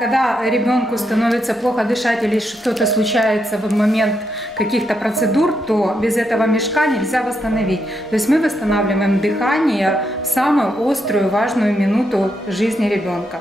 когда ребенку становится плохо дышать или что-то случается в момент каких-то процедур, то без этого мешка нельзя восстановить. То есть мы восстанавливаем дыхание в самую острую, важную минуту жизни ребенка.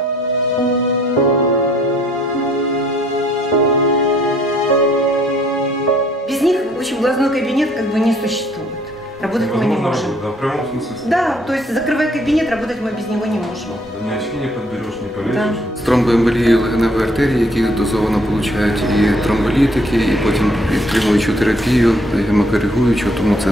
Без них, в общем, глазной кабинет как бы не существует. Работать мы не Невозможно можем. работать, да, в прямом смысле. слова. Да, то есть закрывая кабинет, работать мы без него не можем. Да, ни очки не подберешь, не полезешь. Да. З тромбоемболії легеневої артерії, які дозовано получають і тромболітики, і потім підтримуючу терапію, гемокоригуючу, тому це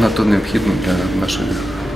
надто необхідно для нашої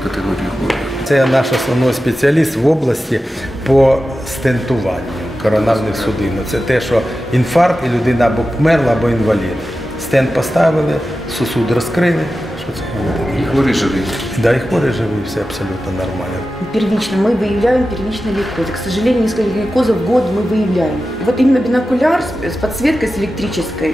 категорії хворих. Це наш основний спеціаліст в області по стентуванню коронарних судин. Це те, що інфаркт і людина або померла, або інвалід. Стент поставили, сосуд розкрили. Що це буде? І хворий живий. Да, і хворий живий, все абсолютно нормально. Первично мы выявляем первичный лейкоз. К сожалению, несколько лейкозов в год мы выявляем. Вот именно бинокуляр с- с подсветкой, с электрической,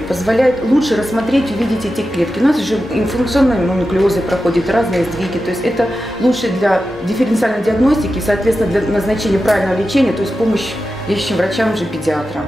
позволяет лучше рассмотреть, увидеть эти клетки. У нас же инфункционные нуклеозы проходят, разные сдвиги. То есть это лучше для дифференциальной диагностики, соответственно, для назначения правильного лечения, то есть помощь лечащим врачам, уже педиатрам.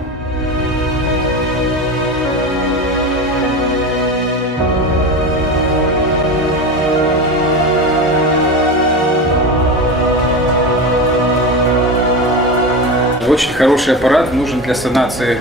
Очень хороший аппарат нужен для санации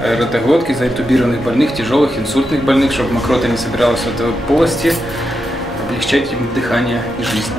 э, ротоглотки, заинтубированных больных, тяжелых инсультных больных, чтобы мокрота не собиралась в этой полости, облегчать им дыхание и жизнь.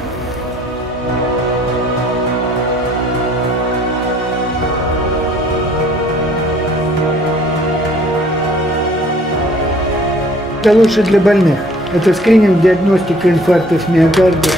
Это лучше для больных. Это скрининг, диагностика инфарктов миокарда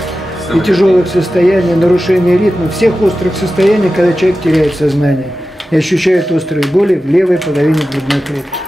и тяжелых состояний, нарушение ритма, всех острых состояний, когда человек теряет сознание и ощущает острые боли в левой половине грудной клетки.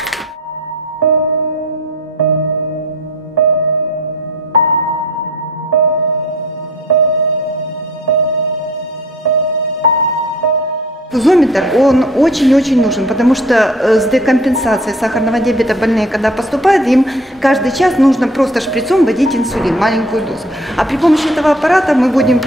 Фузометр, он очень-очень нужен, потому что э, с декомпенсацией сахарного диабета больные, когда поступают, им каждый час нужно просто шприцом вводить инсулин, маленькую дозу. А при помощи этого аппарата мы вводим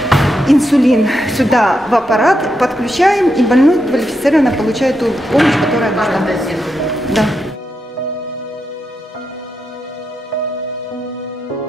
инсулин сюда в аппарат, подключаем, и больной квалифицированно получает ту помощь, которая нужна. Да.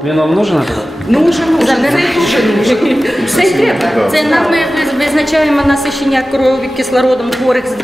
Він вам нужен? Нужен, нужен, Це дуже нужен. Це й треба. Це нам ми визначаємо насичення крові кислородом хворих з,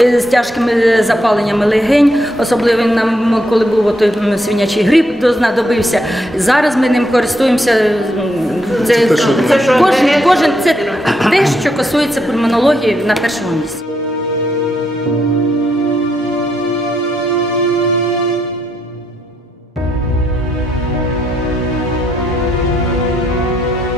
е, з тяжкими запаленнями легень. Особливо нам, коли був от, свинячий грип, знадобився. Зараз ми ним користуємося. Це, кожен, кожен це те, що стосується пульмонології на першому місці.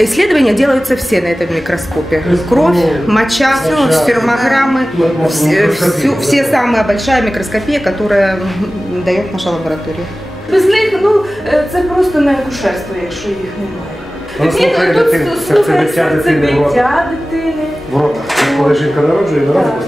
Исследования делаются все на этом микроскопе. Кровь, моча, спермограммы, все, всю- все самая большая микроскопия, которая м, дает наша лаборатория. Без них ну е, це просто не акушерство, якщо їх немає. Воно Ні, слухає тут дитину, слухає серцебиття дитини в ротах. серцебиття дитини. В ротах. Коли жінка народжує, давайте Так.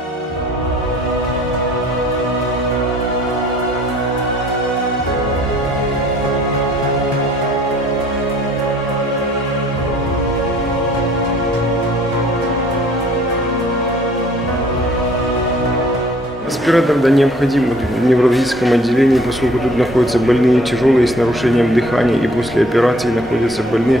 Послухаємо. Аспиратор да, необходим вот в неврологическом отделении, поскольку тут находятся больные тяжелые с нарушением дыхания и после операции находятся больные,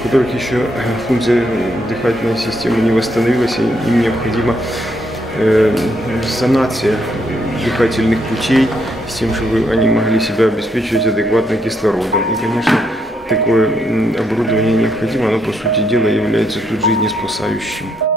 у которых еще э, функция дыхательной системы не восстановилась, и им необходима э, санация дыхательных путей с тем, чтобы они могли себя обеспечивать адекватно кислородом. И, конечно, такое оборудование необходимо, оно, по сути дела, является тут жизнеспасающим.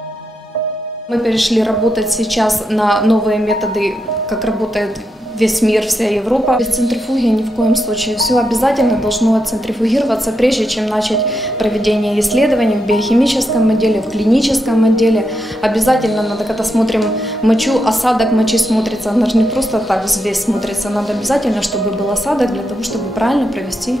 Мы перешли работать сейчас на новые методы, как работает весь мир, вся Европа. Без центрифуги ни в коем случае. Все обязательно должно центрифугироваться, прежде чем начать проведение исследований в биохимическом отделе, в клиническом отделе. Обязательно надо, когда смотрим мочу, осадок мочи смотрится. Она же не просто так взвесь смотрится. Надо обязательно, чтобы был осадок для того, чтобы правильно провести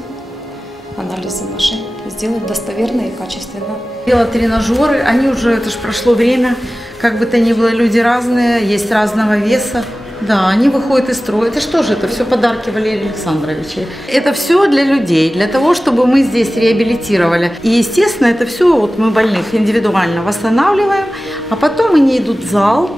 анализы наши, сделать достоверно и качественно. Велотренажеры, они уже, это же прошло время, как бы то ни было, люди разные, есть разного веса. Да, они выходят из строя. Это что же это? Все подарки Валерия Александровича. Это все для людей, для того, чтобы мы здесь реабилитировали. И, естественно, это все вот мы больных индивидуально восстанавливаем, а потом они идут в зал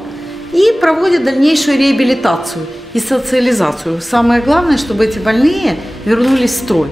и проводят дальнейшую реабилитацию и социализацию. Самое главное, чтобы эти больные вернулись в строй.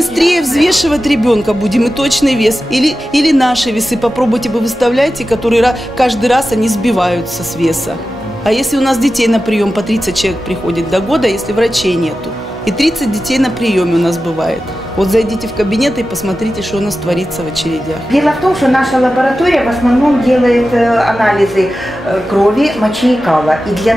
Быстрее взвешивать ребенка будем и точный вес. Или, или наши весы попробуйте бы выставляйте, которые каждый раз они сбиваются с веса. А если у нас детей на прием по 30 человек приходит до года, если врачей нету, и 30 детей на приеме у нас бывает. Вот зайдите в кабинет и посмотрите, что у нас творится в очередях. Дело в том, что наша лаборатория в основном делает э, анализы э, крови, мочи и кала. И для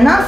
нас,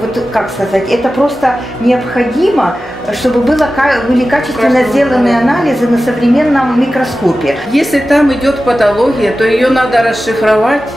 вот как сказать, это просто необходимо, чтобы было, были качественно сделаны анализы на современном микроскопе. Если там идет патология, то ее надо расшифровать,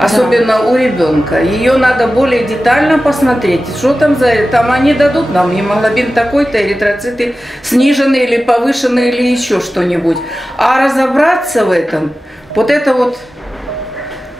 особенно у ребенка. Ее надо более детально посмотреть, что там за... Там они дадут нам гемоглобин такой-то, эритроциты сниженные или повышенные, или еще что-нибудь. А разобраться в этом, вот это вот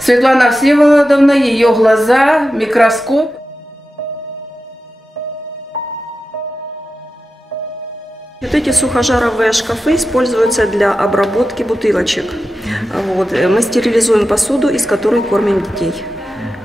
Светлана Всеволодовна, ее глаза, микроскоп. Вот эти сухожаровые шкафы используются для обработки бутылочек. Вот. э, Мы стерилизуем посуду, из которой кормим детей.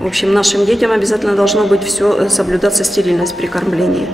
В общем, нашим детям обязательно должно быть все соблюдаться стерильность при кормлении.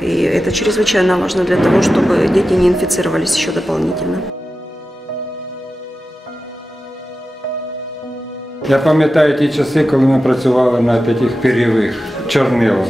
И это чрезвычайно важно для того, чтобы дети не инфицировались еще дополнительно. Я пам'ятаю ті часи, коли ми працювали на таких пір'євих чорнилах.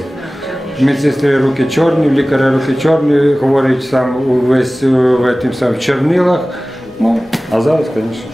Медсестри руки чорні, в лікаря руки чорні, говорить сам увесь в этим сам в чорнилах. Ну, а зараз, звісно.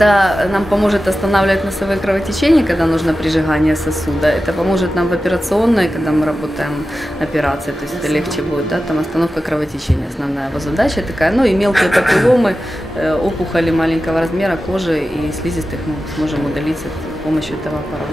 Это нам поможет останавливать носовые кровотечения, когда нужно прижигание сосуда. Это поможет нам в операционной, когда мы работаем операции, то есть это легче будет, да, там остановка кровотечения основная его задача такая. Ну и мелкие папилломы, э, опухоли маленького размера кожи и слизистых мы сможем удалить с помощью этого аппарата.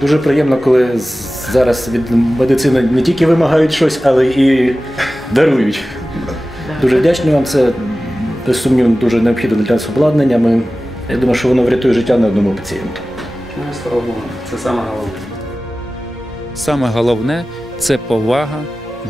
Дуже приємно, коли з- зараз від медицини не тільки вимагають щось, але і дарують. Дуже вдячні вам. Це без сумніву дуже необхідне для нас обладнання. Ми, я думаю, що воно врятує життя не одному пацієнту. Ну, слава Богу, це саме головне. Саме головне це повага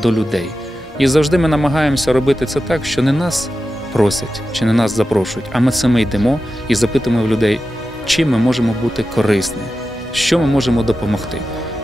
до людей. І завжди ми намагаємося робити це так, що не нас просять чи не нас запрошують, а ми самі йдемо і запитуємо в людей, чим ми можемо бути корисні, що ми можемо допомогти.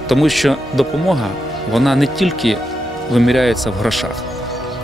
Тому що допомога вона не тільки виміряється в грошах.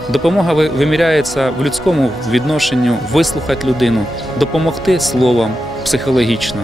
Допомога виміряється в людському відношенню, вислухати людину, допомогти словом психологічно,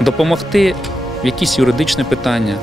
допомогти в якісь юридичні питання,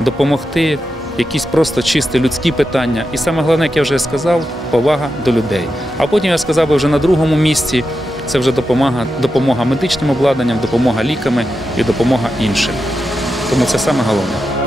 допомогти якісь просто чисті людські питання. І саме головне, як я вже сказав, повага до людей. А потім я сказав би вже на другому місці це вже допомога, допомога медичним обладнанням, допомога ліками і допомога іншим. Тому це саме головне.